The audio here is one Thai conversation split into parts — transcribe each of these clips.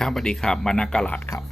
ครับสวัสดีครับบรรณากาลาดครับ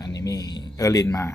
อันนี้มีเออร์ลินมา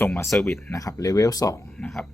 ส่งมาเซอร์วิสนะครับเลเวลสองนะครับ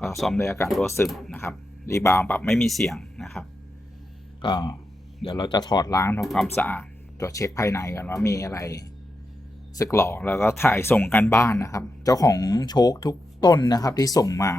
ก็ซ่อมด้วยอาการรั่วซึมนะครับ รีบาวด์ปรับไม่มีเสียงนะครับ ก็เดี๋ยวเราจะถอดล้างทำความสะอาดตรวจเช็คภายในกันว่ามีอะไรสึกหลอแล้วก็ถ่ายส่งกันบ้านนะครับ เจ้าของโชคทุกต้นนะครับที่ส่งมา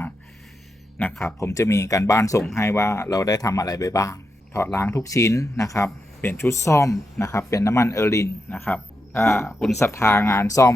นะครับ ผมจะมีการบ้านส่งให้ว่าเราได้ทำอะไรไปบ้าง ถอดล้างทุกชิ้นนะครับ เปลี่ยนชุดซ่อมนะครับ เป็นน้ำมันเออรินนะครับถ้าคุณศรัทธางานซ่อม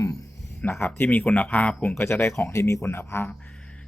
นะครับ ที่มีคุณภาพคุณก็จะได้ของที่มีคุณภาพ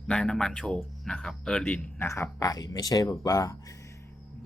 ได้น้ำมันโชคนะครับเออรินนะครับไปไม่ใช่แบบว่า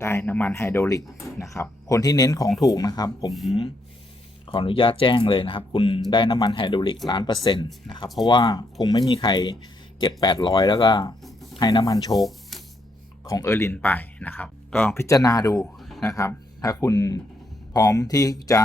ได้น้ำมันไฮดรอลิกนะครับ คนที่เน้นของถูกนะครับ ผมขออนุญาตแจ้งเลยนะครับ คุณได้น้ำมันไฮดรอลิกล้านเปอร์เซ็นต์นะครับ เพราะว่าคงไม่มีใครเก็บ 800 แล้วก็ให้น้ำมันโชคของเออร์ลินไปนะครับ ก็พิจารณาดูนะครับ ถ้าคุณพร้อมที่จะ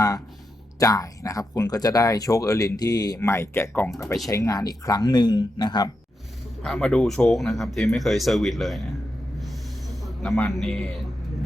จ่ายนะครับ คุณก็จะได้โชคเออร์ลินที่ใหม่แกะกล่องกลับไปใช้งานอีกครั้งหนึ่งนะครับพามาดูโชคนะครับ ที่ไม่เคยเซอร์วิสเลยนะน้ำมันนี่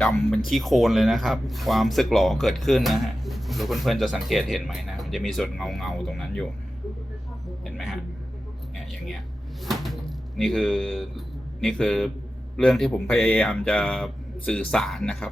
ดำเป็นขี้โคลนเลยนะครับ ความสึกหรอเกิดขึ้นนะฮะรู้เพื่อนๆจะสังเกตเห็นไหมนะมันจะมีส่วนเงาเงาๆตรงนั้นอยู่ เห็นไหมฮะเนี่ยอย่างเงี้ยนี่คือนี่คือเรื่องที่ผมพยายามจะ สื่อสารนะครับ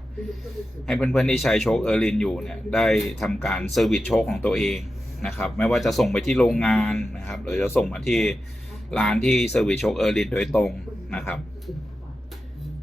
ให้เพื่อนๆที่ใช้โชคเออร์ลินอยู่เนี่ยได้ทำการเซอร์วิสโชคของตัวเองนะครับ ไม่ว่าจะส่งไปที่โรงงานนะครับ หรือจะส่งมาที่ร้านที่เซอร์วิสโชคเออร์ลินโดยตรงนะครับ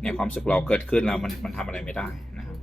เนี่ยความสุขเราเกิดขึ้นแล้วมันมันทำอะไรไม่ได้นะครับ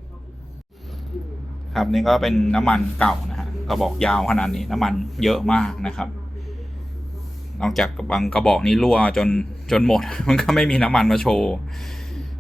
ครับนี่ก็เป็นน้ำมันเก่านะฮะกระบอกยาวขนาดนี้น้ำมันเยอะมากนะครับนอกจากบางกระบอกนี้รั่วจนจนหมด มันก็ไม่มีน้ำมันมาโชว์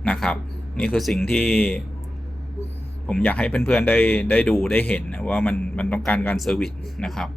นะครับ นี่คือสิ่งที่ ผมอยากให้เพื่อนๆได้ได้ดูได้เห็นนะว่ามันมันต้องการการเซอร์วิสนะครับ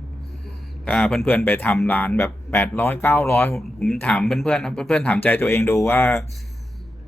ถ้าเพื่อนๆไปทำร้านแบบแปดร้อยเก้าร้อยผมถามเพื่อนๆเพื่อนๆถามใจตัวเองดูว่า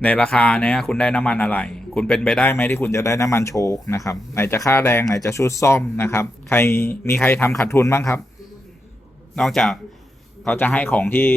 ในราคาเนี้ยคุณได้น้ำมันอะไร คุณเป็นไปได้ไหมที่คุณจะได้น้ำมันโชคนะครับ ไหนจะค่าแรงไหนจะชุดซ่อมนะครับ ใครมีใครทำขาดทุนบ้างครับ นอกจากเขาจะให้ของที่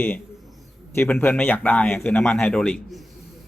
ที่เพื่อนๆไม่อยากได้คือน้ำมันไฮดรอลิก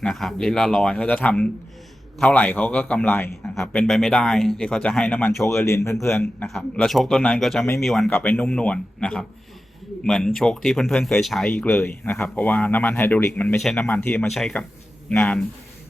นะครับลิตรละร้อยเขาจะทำเท่าไหร่เขาก็กำไรนะครับ เป็นไปไม่ได้ที่เขาจะให้น้ำมันโชคเออร์ลินเพื่อนๆนะครับ แล้วโชคต้นนั้นก็จะไม่มีวันกลับไปนุ่มนวลนะครับ เหมือนโชคที่เพื่อนๆเคยใช้อีกเลยนะครับ เพราะว่าน้ำมันไฮดรอลิกมันไม่ใช่น้ำมันที่มาใช้กับงาน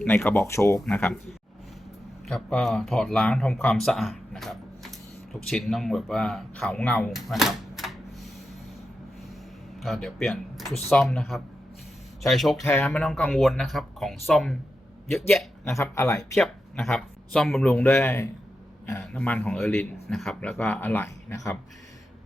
ในกระบอกโชคนะครับ ครับก็ถอดล้างทำความสะอาดนะครับ ทุกชิ้นต้องแบบว่าขาวเงานะครับก็เดี๋ยวเปลี่ยนชุดซ่อมนะครับ ใช้โชคแท้ไม่ต้องกังวลนะครับของซ่อมเยอะแยะนะครับอะไหล่เพียบนะครับ ซ่อมบำรุงด้วยน้ำมันของเออร์ลินนะครับแล้วก็อะไหล่นะครับ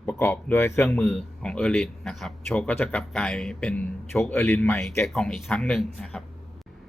ประกอบด้วยเครื่องมือของเออร์ลินนะครับโชคก็จะกลับกลายเป็นโชคเออร์ลินใหม่แกะกล่องอีกครั้งหนึ่งนะครับ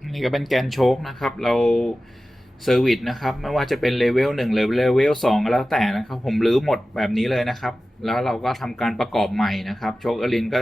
นี่ก็เป็นแกนโชคนะครับเราเซอร์วิสนะครับไม่ว่าจะเป็นเลเวลหนึ่งหรือเลเวลสองก็แล้วแต่นะครับผมรื้อหมดแบบนี้เลยนะครับ แล้วเราก็ทำการประกอบใหม่นะครับ โชคเออร์ลินก็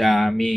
จะมี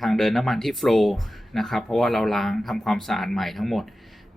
ทางเดินน้ำมันที่โฟล์นะครับเพราะว่าเราล้างทำความสะอาดใหม่ทั้งหมด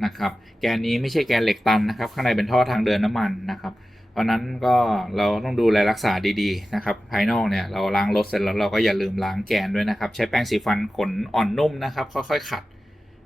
นะครับแกนนี้ไม่ใช่แกนเหล็กตันนะครับข้างในเป็นท่อทางเดินน้ำมันนะครับเพราะนั้นก็เราต้องดูแลรักษาดีๆนะครับภายนอกเนี่ยเราล้างรถเสร็จแล้วเราก็อย่าลืมล้างแกนด้วยนะครับใช้แป้งสีฟันขนอ่อนนุ่มนะครับค่อยๆขัด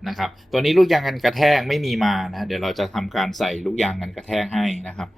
นะครับตัวนี้ลูกยางกันกระแทกไม่มีมานะเดี๋ยวเราจะทำการใส่ลูกยางกันกระแทกให้นะครับ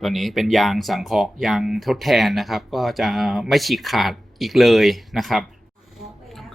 ตัวนี้เป็นยางสังเคราะห์ยางทดแทนนะครับ ก็จะไม่ฉีกขาดอีกเลยนะครับ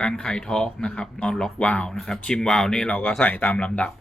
การไขท็อกนะครับนอนล็อกวาลนะครับชิมวาลนี่เราก็ใส่ตามลำดับ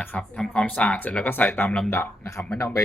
นะครับทำความสะอาดเสร็จแล้วก็ใส่ตามลำดับนะครับ ไม่ต้องไป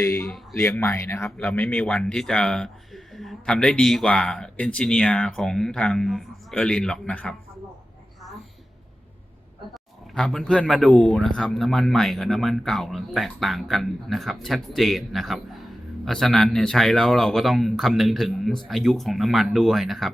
เลี้ยงใหม่นะครับ เราไม่มีวันที่จะทำได้ดีกว่าเอนจิเนียร์ของทางเออร์ลินหรอกนะครับพาเพื่อนๆมาดูนะครับ น้ำมันใหม่กับน้ำมันเก่าแตกต่างกันนะครับ ชัดเจนนะครับ เพราะฉะนั้นเนี่ยใช้แล้วเราก็ต้องคำนึงถึงอายุของน้ำมันด้วยนะครับ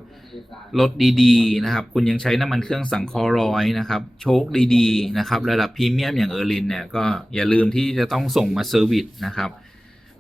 รถดีๆนะครับ คุณยังใช้น้ำมันเครื่องสังเคราะห์ร้อยนะครับโชคดีๆนะครับระดับพรีเมียมอย่างเออร์ลินเนี่ยก็อย่าลืมที่จะต้องส่งมาเซอร์วิสนะครับ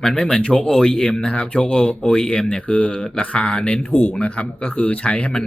มันไม่เหมือนโชค OEM นะครับโชค OEM เนี่ยคือราคาเน้นถูกนะครับ ก็คือใช้ให้มัน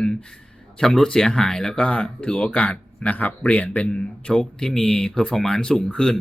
ชำรุดเสียหายแล้วก็ถือโอกาสนะครับ เปลี่ยนเป็นโชคที่มี performance สูงขึ้น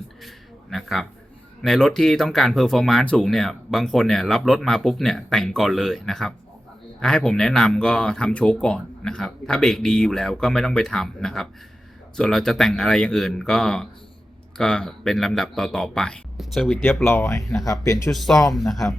นะครับ ในรถที่ต้องการ performance สูงเนี่ย บางคนเนี่ยรับรถมาปุ๊บเนี่ยแต่งก่อนเลยนะครับ ถ้าให้ผมแนะนำก็ทำโชคก่อนนะครับ ถ้าเบรกดีอยู่แล้วก็ไม่ต้องไปทำนะครับ ส่วนเราจะแต่งอะไรอย่างอื่นก็ก็เป็นลำดับต่อๆไปเซอร์วิสเรียบร้อยนะครับ เปลี่ยนชุดซ่อมนะครับ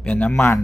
เปลี่ยนน้ำมัน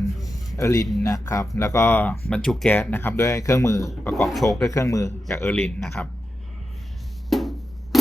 เออร์ลินนะครับ แล้วก็บรรจุแก๊สนะครับ ด้วยเครื่องมือประกอบโชคด้วยเครื่องมือจากเออร์ลินนะครับ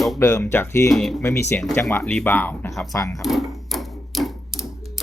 โชคเดิมจากที่ไม่มีเสียงจังหวะรีบาวนะครับ ฟังครับ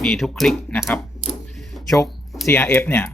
มีทุกคลิกนะครับชค CRF เนี่ย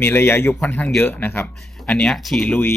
มีระยะยุบค่อนข้างเยอะนะครับ อันเนี้ยขี่ลุย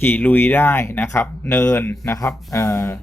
ขี่ลุยได้นะครับ เนินนะครับ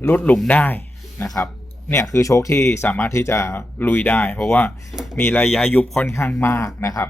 ลุดหลุมได้นะครับ เนี่ยคือโชคที่สามารถที่จะลุยได้ เพราะว่ามีระยะยุบค่อนข้างมากนะครับ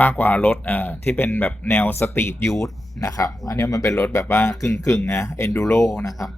มากกว่ารถที่เป็นแบบแนวสตรีทยูทนะครับ อันนี้มันเป็นรถแบบว่ากึ่งกึ่งๆนะเอนดูโรนะครับ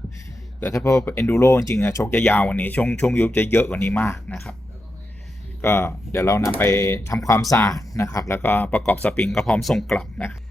แต่ถ้าพวกเอนดูโรจริงๆอะชคจะยาวกว่านี้ช่วงช่วงยุบจะเยอะกว่านี้มากนะครับ ก็เดี๋ยวเรานำไปทำความสะอาดนะครับ แล้วก็ประกอบสปริงก็พร้อมส่งกลับนะครับ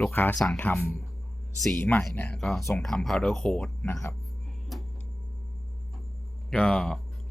ลูกค้าสั่งทำสีใหม่นะก็ส่งทำ powder coat นะครับ ก็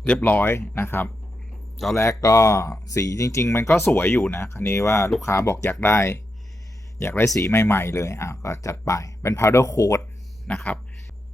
เรียบร้อยนะครับตอนแรกก็สีจริง ๆ มันก็สวยอยู่นะคันนี้ว่าลูกค้าบอกอยากได้ อยากได้สีใหม่ ๆ เลยอะก็จัดไปเป็น powder coat นะครับ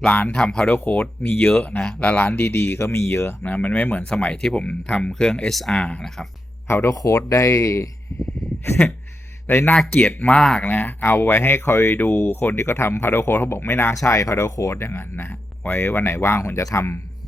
ร้านทำ powder coat มีเยอะนะและร้านดีๆ ก็มีเยอะนะมันไม่เหมือนสมัยที่ผมทำเครื่อง SR นะครับ powder coat ได้ ได้น่าเกลียดมากนะ เอาไว้ให้คอยดูคนที่ก็ทำ powder coat เขาบอกไม่น่าใช่ powder coat อย่างนั้นนะไว้วันไหนว่างผมจะท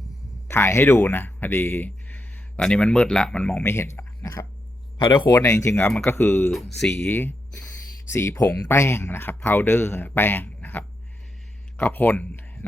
ำถ่ายให้ดูนะพอดี ตอนนี้มันมืดละมันมองไม่เห็นละนะครับ powder coat เนี่ยจริงๆแล้วมันก็คือสีสีผงแป้งนะครับ powder แป้งนะครับ ก็พ่น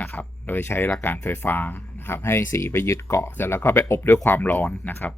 นะครับ โดยใช้หลักการไฟฟ้านะครับให้สีไปยึดเกาะเสร็จแล้วก็ไปอบด้วยความร้อนนะครับ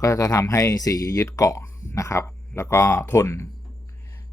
ก็จะทำให้สียึดเกาะนะครับ แล้วก็ทน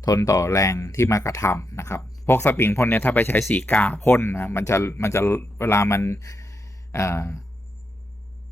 ทนต่อแรงที่มากระทำนะครับ พวกสปริงพ่นเนี่ยถ้าไปใช้สีกาพ่นนะมันจะมันจะเวลามัน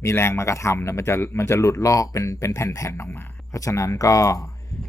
มีแรงมากระทำนะมันจะมันจะหลุดลอกเป็นเป็นแผ่นๆออกมา เพราะฉะนั้นก็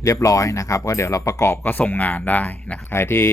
เรียบร้อยนะครับ ก็เดี๋ยวเราประกอบก็ส่งงานได้นะครับใครที่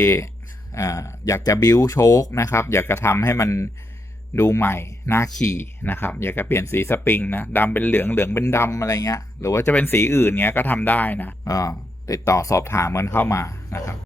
อยากจะบิวโชคนะครับ อยากจะทำให้มันดูใหม่หน่าขี่นะครับ อยากจะเปลี่ยนสีสปริงนะดำเป็นเหลืองเหลืองเป็นดำอะไรเงี้ย หรือว่าจะเป็นสีอื่นเงี้ยก็ทำได้นะติดต่อสอบถามมันเข้ามานะครับ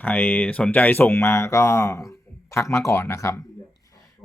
ใครสนใจส่งมาก็ทักมาก่อนนะครับ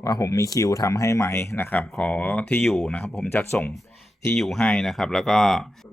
ว่าผมมีคิวทำให้ไหมนะครับ ขอที่อยู่นะครับ ผมจะส่งที่อยู่ให้นะครับ แล้วก็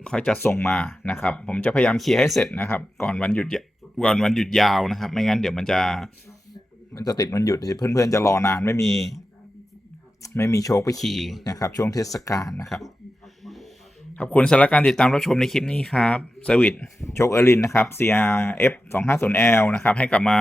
ค่อยจะส่งมานะครับ ผมจะพยายามเคลียร์ให้เสร็จนะครับ ก่อนวันหยุดย ก่อนวันหยุดยาวนะครับ ไม่งั้นเดี๋ยวมันจะ มันจะติดวันหยุดเพื่อนๆจะรอนานไม่มี ไม่มีโชคไปขี่นะครับ ช่วงเทศกาลนะครับขอบคุณสำหรับการติดตามรับชมในคลิปนี้ครับสวิตโชคเอร์ลินนะครับ CRF 250L นะครับ ให้กลับมา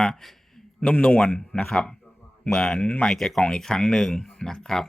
นุ่มนวลนะครับ เหมือนใหม่แกะกล่องอีกครั้งหนึ่งนะครับ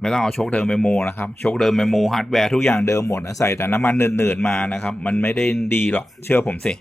ไม่ต้องเอาโชคเดิมไปโมนะครับโชคเดิมไปโมฮาร์ดแวร์ทุกอย่างเดิมหมดนะใส่แต่น้ำมันเนืดๆมานะครับ มันไม่ได้ดีหรอกเชื่อผมสิ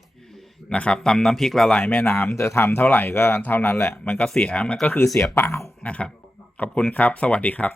นะครับตำน้ำพริกละลายแม่น้ำจะทำเท่าไหร่ก็เท่านั้นแหละ มันก็เสียมันก็คือเสียเปล่านะครับ ขอบคุณครับ สวัสดีครับ